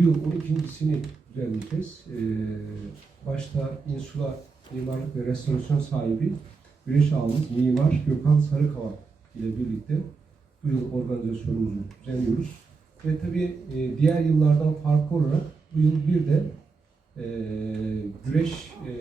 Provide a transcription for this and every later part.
Bu yıl 12.sini düzenleyeceğiz. Ee, başta Insula Mimarlık ve Restorasyon sahibi Güneş Ağımız Mimar Gökhan Sarıkava ile birlikte bu yıl organizasyonumuzu düzenliyoruz. Ve tabii e, diğer yıllardan farklı olarak bu yıl bir de e, güreş e,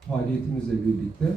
faaliyetimizle birlikte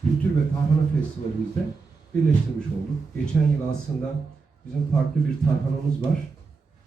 Kültür ve Tarhana Festivalimizde birleştirmiş olduk. Geçen yıl aslında bizim farklı bir tarhanamız var.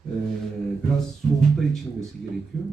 Ee, biraz soğukta içilmesi gerekiyor.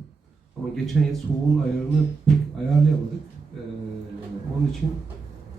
Ama geçen yıl soğuğun ayarını pek ayarlayamadık. Ee, onun için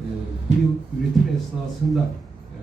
e, bu yıl üretim esnasında e,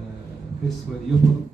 festivali yapalım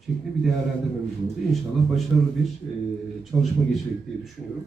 şeklinde bir değerlendirmemiz oldu. İnşallah başarılı bir e, çalışma geçirecek diye düşünüyorum.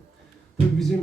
Tabii bizim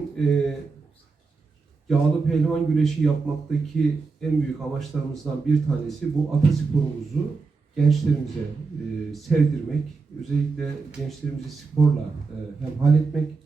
yağlı pehlivan güreşi yapmaktaki en büyük amaçlarımızdan bir tanesi bu atasporumuzu gençlerimize e, sevdirmek, özellikle gençlerimizi sporla e, hemhal etmek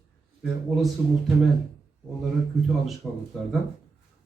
ve olası muhtemel onlara kötü alışkanlıklardan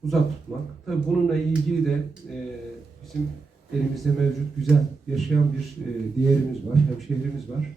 uzak tutmak. Tabii bununla ilgili de e, bizim elimizde mevcut güzel yaşayan bir e, diğerimiz var, hemşehrimiz var.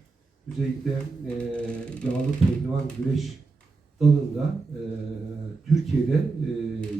Özellikle e, yağlı pehlivan güreş dalında e, Türkiye'de e,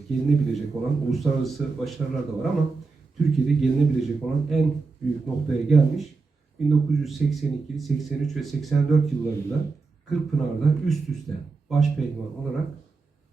gelinebilecek olan uluslararası başarılar da var ama Türkiye'de gelinebilecek olan en büyük noktaya gelmiş. 1982, 83 ve 84 yıllarında Kırkpınar'da üst üste baş pehlivan olarak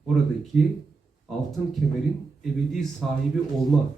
oradaki altın kemerin ebedi sahibi olma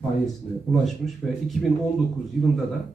payesine ulaşmış ve 2019 yılında da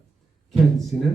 kendisine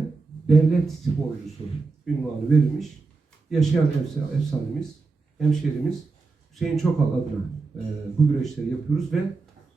devlet sporcusu ünvanı verilmiş. Yaşayan efsa- efsanemiz, hemşehrimiz Hüseyin Çokal adına e, bu güreşleri yapıyoruz ve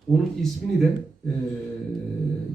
onun ismini de e,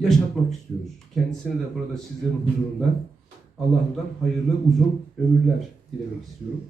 yaşatmak istiyoruz. Kendisine de burada sizlerin huzurunda Allah'tan hayırlı uzun ömürler dilemek istiyorum.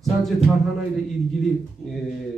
Sadece tarhana ile ilgili e,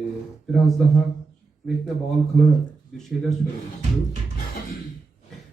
biraz daha metne bağlı kalarak bir şeyler söylemek istiyorum.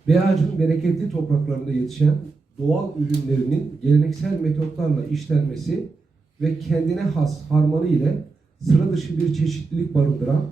Beyazcı'nın bereketli topraklarında yetişen doğal ürünlerinin geleneksel metotlarla işlenmesi ve kendine has harmanı ile sıra dışı bir çeşitlilik barındıran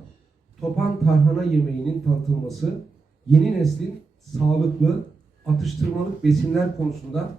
topan tarhana yemeğinin tanıtılması, yeni neslin sağlıklı, atıştırmalık besinler konusunda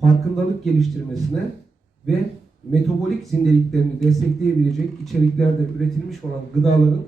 farkındalık geliştirmesine ve metabolik zindeliklerini destekleyebilecek içeriklerde üretilmiş olan gıdaların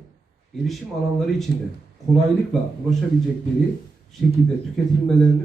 erişim alanları içinde kolaylıkla ulaşabilecekleri şekilde tüketilmelerini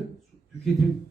tüketim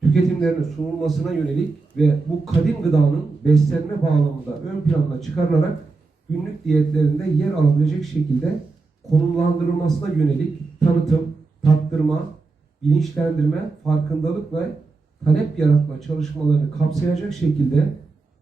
tüketimlerine sunulmasına yönelik ve bu kadim gıdanın beslenme bağlamında ön plana çıkarılarak günlük diyetlerinde yer alabilecek şekilde konumlandırılmasına yönelik tanıtım, tattırma, bilinçlendirme, farkındalık ve talep yaratma çalışmalarını kapsayacak şekilde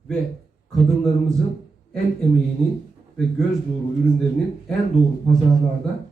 ve kadınlarımızın el emeğini ve göz nuru ürünlerinin en doğru pazarlarda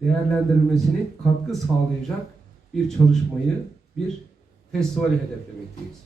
değerlendirilmesini katkı sağlayacak bir çalışmayı, bir festivali hedeflemekteyiz.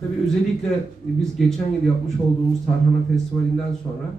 Tabii özellikle biz geçen yıl yapmış olduğumuz Tarhana Festivali'nden sonra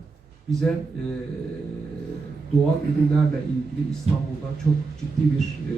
bize e, doğal ürünlerle ilgili İstanbul'dan çok ciddi bir e,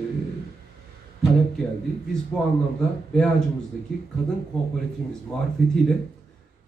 talep geldi. Biz bu anlamda Beyacımızdaki kadın kooperatifimiz marifetiyle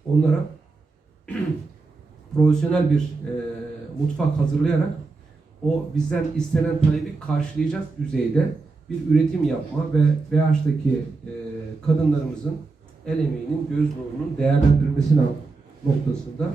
onlara profesyonel bir e, mutfak hazırlayarak o bizden istenen talebi karşılayacak düzeyde bir üretim yapma ve BH'daki e, kadınlarımızın el emeğinin, göz nurunun değerlendirilmesi noktasında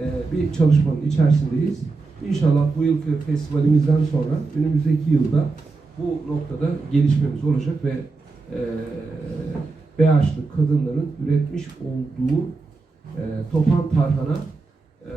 e, bir çalışmanın içerisindeyiz. İnşallah bu yılki festivalimizden sonra önümüzdeki yılda bu noktada gelişmemiz olacak ve e, BH'lı kadınların üretmiş olduğu e, topan tarhana e,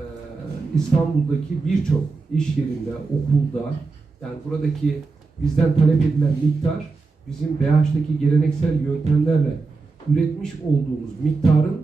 İstanbul'daki birçok iş yerinde, okulda yani buradaki bizden talep edilen miktar bizim BH'daki geleneksel yöntemlerle üretmiş olduğumuz miktarın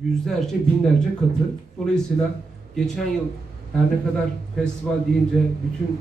yüzlerce, binlerce katı. Dolayısıyla geçen yıl her ne kadar festival deyince bütün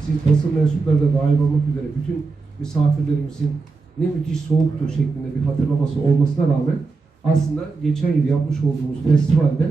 siz basın mensupları da dahil olmak üzere bütün misafirlerimizin ne müthiş soğuktu şeklinde bir hatırlaması olmasına rağmen aslında geçen yıl yapmış olduğumuz festivalde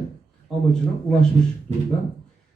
amacına ulaşmış durumda.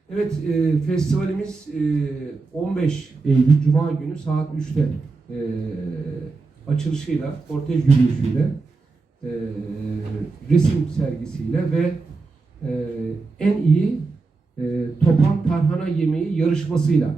Evet, e, festivalimiz e, 15 Eylül Cuma günü saat 3'te e, açılışıyla, kortej yürüyüşüyle, e, resim sergisiyle ve e, en iyi e, topan tarhana yemeği yarışmasıyla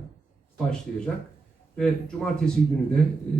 başlayacak. Ve cumartesi günü de e,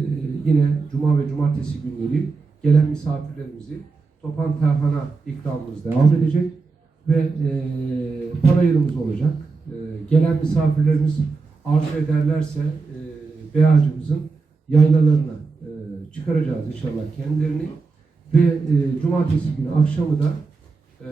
yine cuma ve cumartesi günleri gelen misafirlerimizi Topan tarhana ikramımız devam edecek ve e, panayırımız olacak. E, gelen misafirlerimiz arzu ederlerse e, Beyacımızın yaylalarına e, çıkaracağız inşallah kendilerini ve e, cumartesi günü akşamı da e,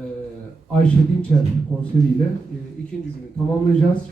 Ayşe Dinçer konseriyle e, ikinci günü tamamlayacağız.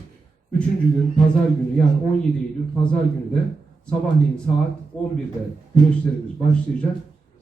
Üçüncü gün pazar günü yani 17 Eylül pazar günü de sabahleyin saat 11'de güreşlerimiz başlayacak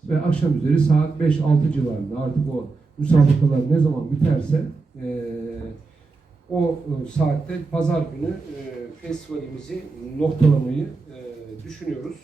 ve akşam üzeri saat 5-6 civarında artık o müsabakalar ne zaman biterse e, o e, saatte pazar günü e, festivalimizi noktalamayı e, düşünüyoruz.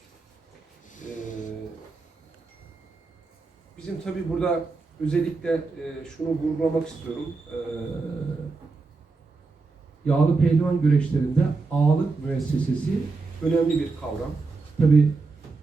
Bizim tabii burada özellikle e, şunu vurgulamak istiyorum. E, yağlı pehlivan güreşlerinde ağalık müessesesi önemli bir kavram. Tabii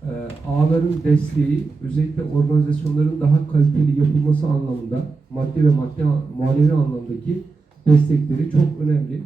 e, ağaların desteği özellikle organizasyonların daha kaliteli yapılması anlamında maddi ve maddi manevi anlamdaki destekleri çok önemli.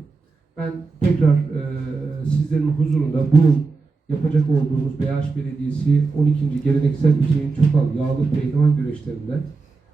Ben tekrar e, sizlerin huzurunda bugün yapacak olduğumuz BH Belediyesi 12. Geleneksel Hüseyin Çokal Yağlı Pehlivan güreşlerinde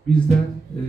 biz de e,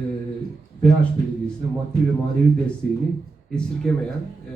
BH Belediyesi'ne maddi ve manevi desteğini esirgemeyen e,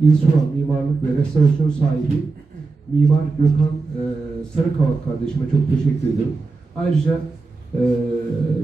İnsura Mimarlık ve Restorasyon sahibi Mimar Gökhan e, Sarıkavak kardeşime çok teşekkür ediyorum. Ayrıca e,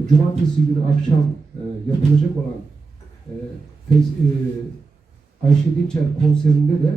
Cumartesi günü akşam e, yapılacak olan e, Fes- e, Ayşe Dinçer konserinde de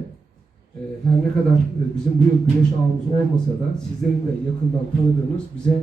her ne kadar e, bizim bu yıl güneş ağımız olmasa da sizlerin de yakından tanıdığınız bize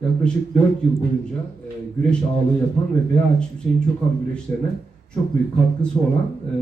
yaklaşık 4 yıl boyunca e, güreş ağlığı yapan ve BH Hüseyin Çokal güreşlerine çok büyük katkısı olan e,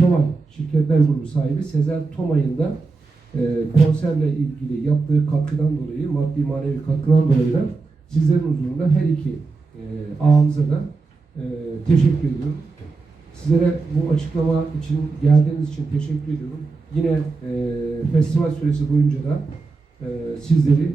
Tomay Şirketler Grubu sahibi Sezer Tomay'ın da e, konserle ilgili yaptığı katkıdan dolayı, maddi manevi katkıdan dolayı da sizlerin huzurunda her iki e, ağamıza da e, teşekkür ediyorum. Sizlere bu açıklama için geldiğiniz için teşekkür ediyorum. Yine e, festival süresi boyunca da e, sizleri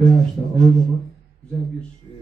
BH'da ağırlamak, güzel bir e,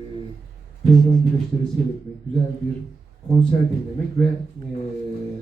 pehlivan güreşleri seyretmek, güzel bir konser dinlemek ve e,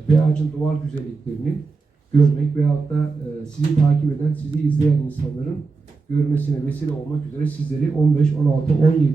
BH'ın doğal güzelliklerini görmek veyahut da e, sizi takip eden, sizi izleyen insanların görmesine vesile olmak üzere sizleri 15, 16, 17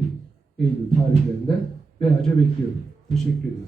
Eylül tarihlerinde BH'e bekliyorum. Teşekkür ediyorum.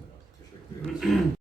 Teşekkür ederiz.